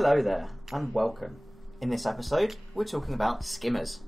Hello there, and welcome. In this episode, we're talking about skimmers.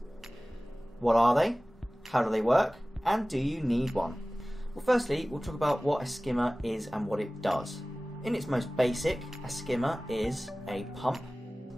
What are they? How do they work? And do you need one? Well, firstly, we'll talk about what a skimmer is and what it does. In its most basic, a skimmer is a pump,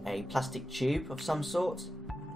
a plastic tube of some sort,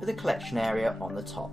with a collection area on the top.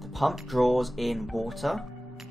The pump draws in water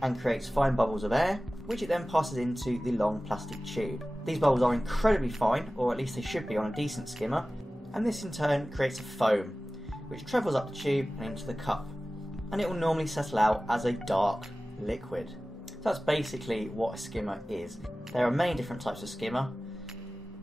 and creates fine bubbles of air, which it then passes into the long plastic tube. These bubbles are incredibly fine, or at least they should be on a decent skimmer, and this in turn creates a foam, which travels up the tube and into the cup, and it will normally settle out as a dark liquid. So that's basically what a skimmer is. There are many different types of skimmer,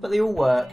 but they all work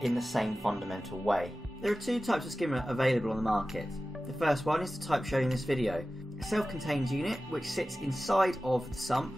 in the same fundamental way. There are two types of skimmer available on the market. The first one is the type shown in this video, a self-contained unit which sits inside of the sump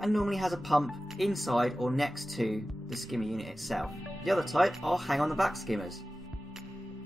and normally has a pump inside or next to the skimmer unit itself. The other type are hang on the back skimmers.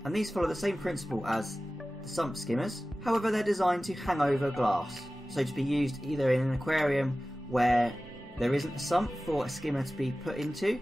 And these follow the same principle as the sump skimmers, however they're designed to hang over glass, so to be used either in an aquarium where there isn't a sump for a skimmer to be put into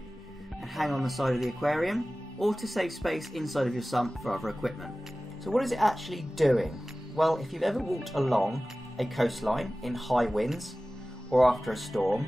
and hang on the side of the aquarium, or to save space inside of your sump for other equipment. So what is it actually doing? Well, if you've ever walked along a coastline in high winds or after a storm,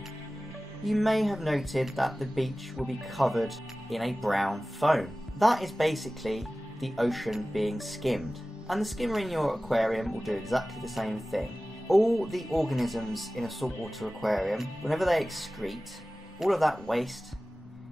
you may have noted that the beach will be covered in a brown foam. That is basically the ocean being skimmed. And the skimmer in your aquarium will do exactly the same thing. All the organisms in a saltwater aquarium, whenever they excrete, all of that waste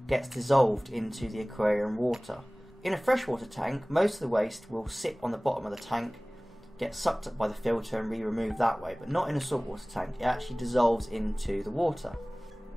gets dissolved into the aquarium water. In a freshwater tank, most of the waste will sit on the bottom of the tank, get sucked up by the filter and be removed that way, but not in a saltwater tank. It actually dissolves into the water.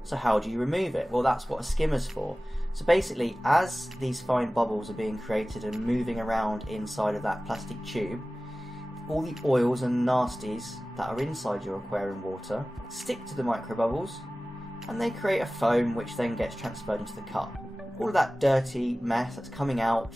So how do you remove it? Well, that's what a skimmer's for. So basically, as these fine bubbles are being created and moving around inside of that plastic tube, all the oils and nasties that are inside your aquarium water stick to the microbubbles and they create a foam which then gets transferred into the cup. All of that dirty mess that's coming out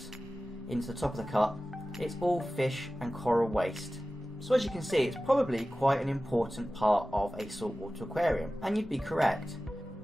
into the top of the cup, it's all fish and coral waste. So as you can see, it's probably quite an important part of a saltwater aquarium, and you'd be correct.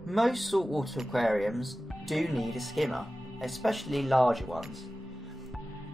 Most saltwater aquariums do need a skimmer, especially larger ones,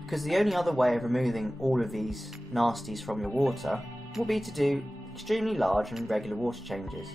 because the only other way of removing all of these nasties from your water will be to do extremely large and regular water changes.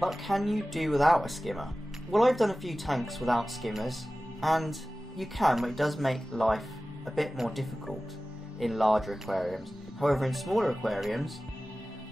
But can you do without a skimmer? Well, I've done a few tanks without skimmers, and you can, but it does make life a bit more difficult in larger aquariums. However, in smaller aquariums,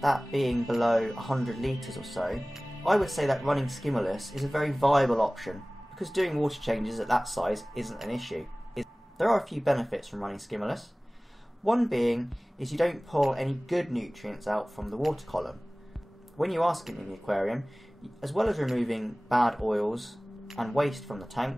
that being below 100 litres or so, I would say that running skimmerless is a very viable option because doing water changes at that size isn't an issue. There are a few benefits from running skimmerless. One being is you don't pull any good nutrients out from the water column. When you are skimming the aquarium, as well as removing bad oils and waste from the tank,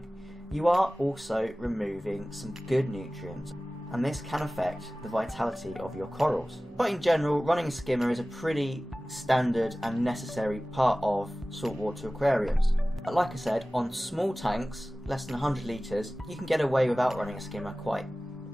you are also removing some good nutrients and this can affect the vitality of your corals. But in general, running a skimmer is a pretty standard and necessary part of saltwater aquariums. But like I said, on small tanks, less than 100 litres, you can get away without running a skimmer quite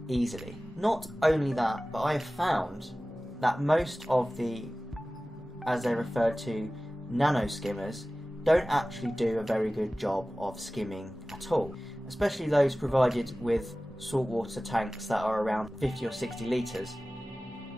easily. Not only that, but I have found that most of the, as they're referred to, nano skimmers don't actually do a very good job of skimming at all, especially those provided with saltwater tanks that are around 50 or 60 litres.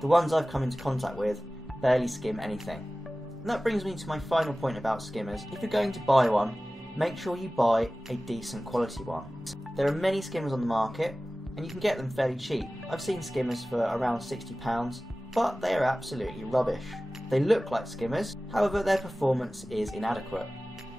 The ones I've come into contact with barely skim anything. And that brings me to my final point about skimmers. If you're going to buy one, make sure you buy a decent quality one. There are many skimmers on the market, and you can get them fairly cheap. I've seen skimmers for around £60, but they are absolutely rubbish. They look like skimmers, however, their performance is inadequate.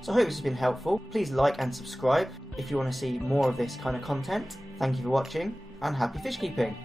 So I hope this has been helpful. Please like and subscribe if you want to see more of this kind of content. Thank you for watching, and happy fish keeping!